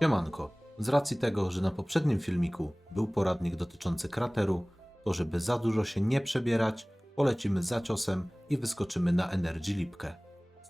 Siemanko, z racji tego, że na poprzednim filmiku był poradnik dotyczący krateru, to żeby za dużo się nie przebierać, polecimy za ciosem i wyskoczymy na Energy Lipkę.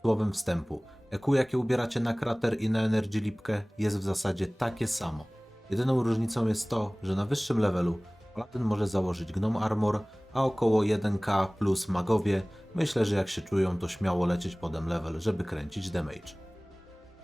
Słowem wstępu, EQ jakie ubieracie na krater i na Energy Lipkę jest w zasadzie takie samo. Jedyną różnicą jest to, że na wyższym levelu Paladin może założyć Gnome Armor, a około 1k plus magowie myślę, że jak się czują to śmiało lecieć podem level, żeby kręcić damage.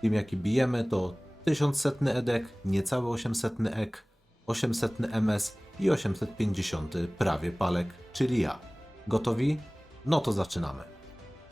Team jaki bijemy to 1100 edek, niecały 800 ek, 800 ms i 850 prawie palek, czyli ja. Gotowi? No to zaczynamy.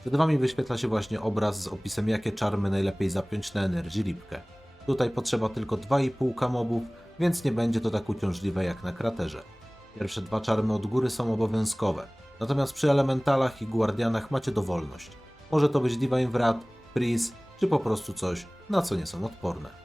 Przed Wami wyświetla się właśnie obraz z opisem jakie czarmy najlepiej zapiąć na Energy Lipkę. Tutaj potrzeba tylko 2,5 mobów, więc nie będzie to tak uciążliwe jak na kraterze. Pierwsze dwa czarmy od góry są obowiązkowe, natomiast przy elementalach i guardianach macie dowolność. Może to być Divine Wrath, Priest, czy po prostu coś, na co nie są odporne.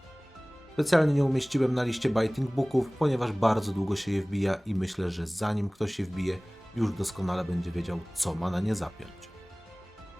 Specjalnie nie umieściłem na liście Biting Booków, ponieważ bardzo długo się je wbija i myślę, że zanim ktoś się wbije, już doskonale będzie wiedział, co ma na nie zapiąć.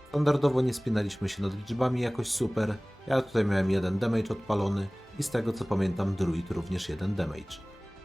Standardowo nie spinaliśmy się nad liczbami jakoś super. Ja tutaj miałem jeden damage odpalony i z tego co pamiętam druid również jeden damage.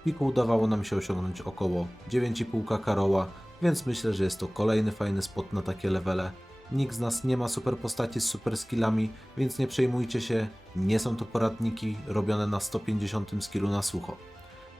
Piku udawało nam się osiągnąć około 9,5 karoła, więc myślę, że jest to kolejny fajny spot na takie levele. Nikt z nas nie ma super postaci z super skillami, więc nie przejmujcie się, nie są to poradniki robione na 150 skillu na sucho.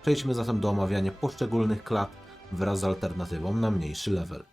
Przejdźmy zatem do omawiania poszczególnych klat wraz z alternatywą na mniejszy level.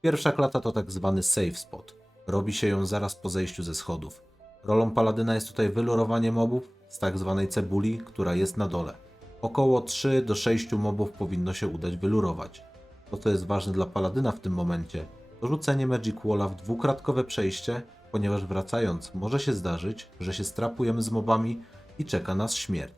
Pierwsza klata to tak zwany safe spot. Robi się ją zaraz po zejściu ze schodów. Rolą paladyna jest tutaj wylurowanie mobów z tak zwanej cebuli, która jest na dole. Około 3 do 6 mobów powinno się udać wylurować. To co jest ważne dla paladyna w tym momencie, rzucenie Magic Walla w dwukratkowe przejście, ponieważ wracając może się zdarzyć, że się strapujemy z mobami i czeka nas śmierć.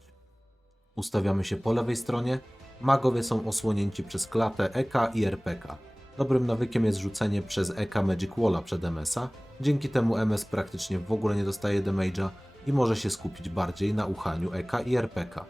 Ustawiamy się po lewej stronie, magowie są osłonięci przez klatę EK i RPK. Dobrym nawykiem jest rzucenie przez EK Magic Walla przed MS-a, dzięki temu MS praktycznie w ogóle nie dostaje damage'a i może się skupić bardziej na uchaniu EK i RPK.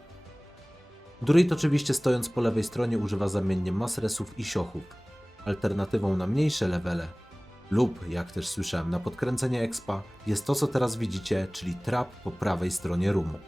Druid oczywiście stojąc po lewej stronie używa zamiennie masresów i siochów. Alternatywą na mniejsze levele lub, jak też słyszałem, na podkręcenie expa jest to co teraz widzicie, czyli trap po prawej stronie roomu.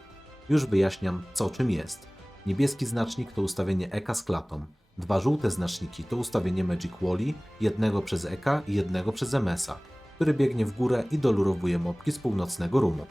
Już wyjaśniam co czym jest. Niebieski znacznik to ustawienie EK z klatą. Dwa żółte znaczniki to ustawienie Magic Wally, jednego przez EK i jednego przez MS-a, który biegnie w górę i dolurowuje mopki z północnego roomu.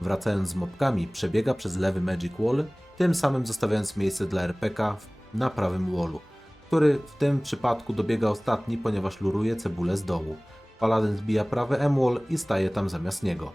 Wracając z mopkami, przebiega przez lewy Magic Wall, tym samym zostawiając miejsce dla RPK na prawym wallu, który w tym przypadku dobiega ostatni, ponieważ luruje cebulę z dołu. Paladin zbija prawy M-wall i staje tam zamiast niego.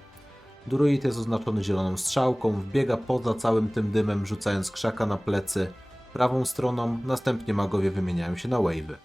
Druid jest oznaczony zieloną strzałką, wbiega poza całym tym dymem, rzucając krzaka na plecy prawą stroną, następnie magowie wymieniają się na wave'y.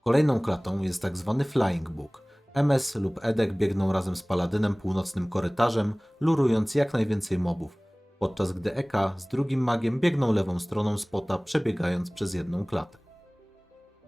Kolejną klatą jest tak zwany Flying Book. MS lub Edek biegną razem z Paladynem północnym korytarzem, lurując jak najwięcej mobów, podczas gdy Eka z drugim magiem biegną lewą stroną spota, przebiegając przez jedną klatę.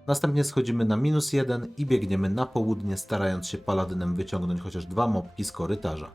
Następnie schodzimy na minus jeden i biegniemy na południe, starając się Paladynem wyciągnąć chociaż dwa mobki z korytarza.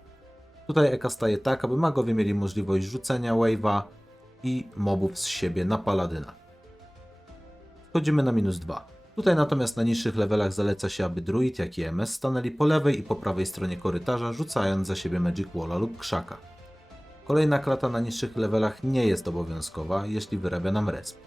Tutaj Eka staje tak, aby magowie mieli możliwość rzucenia wave'a i mobów z siebie na Paladyna. Schodzimy na minus 2. Tutaj natomiast na niższych levelach zaleca się, aby druid, jak i MS stanęli po lewej i po prawej stronie korytarza, rzucając za siebie Magic Walla lub krzaka. Kolejna klata na niższych levelach nie jest obowiązkowa, jeśli wyrabia nam resp.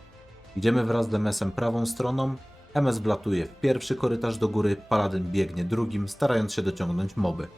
Idziemy wraz z MS-em prawą stroną, MS wlatuje w pierwszy korytarz do góry, Paladyn biegnie drugim, starając się dociągnąć moby.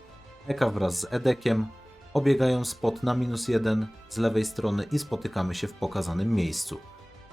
Eka wraz z Edekiem obiegają spot na minus 1 z lewej strony i spotykamy się w pokazanym miejscu.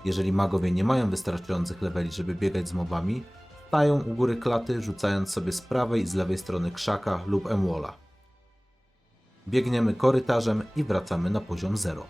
Jeżeli magowie nie mają wystarczających leveli, żeby biegać z mobami, stają u góry klaty, rzucając sobie z prawej i z lewej strony krzaka lub emwola. Biegniemy korytarzem i wracamy na poziom 0.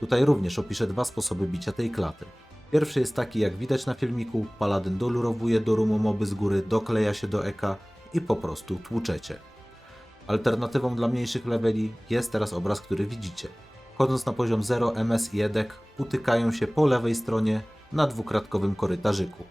Tutaj również opiszę dwa sposoby bicia tej klaty. Pierwszy jest taki, jak widać na filmiku, paladyn dolurowuje do rumu moby z góry, dokleja się do eka i po prostu tłuczecie. Alternatywą dla mniejszych leveli jest teraz obraz, który widzicie. Wchodząc na poziom 0, MS i Edek utykają się po lewej stronie na dwukratkowym korytarzyku.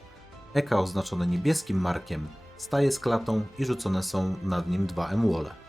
Eka oznaczone niebieskim markiem staje z klatą i rzucone są nad nim dwa M-wole.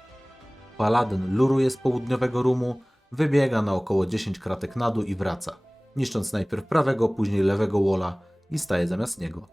Paladyn luruje z południowego rumu, wybiega na około 10 kratek na dół i wraca, niszcząc najpierw prawego, później lewego walla i staje zamiast niego.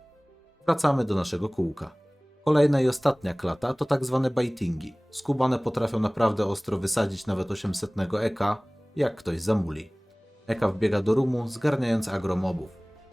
Wracamy do naszego kółka. Kolejna i ostatnia klata to tak zwane baitingi. Skubane potrafią naprawdę ostro wysadzić nawet 800 eka, jak ktoś zamuli. Eka wbiega do rumu, zgarniając agromobów.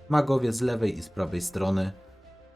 Magowie z lewej i z prawej strony.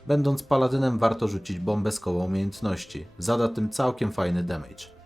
Będąc paladynem warto rzucić bombę z koła umiejętności. Zada tym całkiem fajny damage.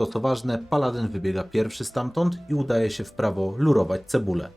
To co ważne, paladyn wybiega pierwszy stamtąd i udaje się w prawo lurować cebulę.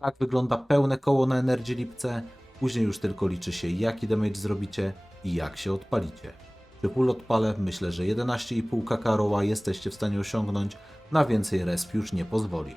Tak wygląda pełne koło na Energy Lipce. Później już tylko liczy się jaki damage zrobicie i jak się odpalicie. Przy full odpale myślę, że 11,5 kakaroła jesteście w stanie osiągnąć, na więcej resp już nie pozwoli.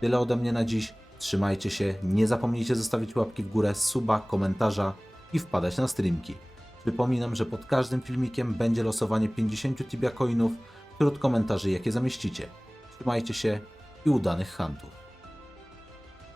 Tyle ode mnie na dziś, trzymajcie się, nie zapomnijcie zostawić łapki w górę, suba, komentarza i wpadać na streamki. Przypominam, że pod każdym filmikiem będzie losowanie 50 Tibia Coinów wśród komentarzy jakie zamieścicie. Trzymajcie się i udanych huntów.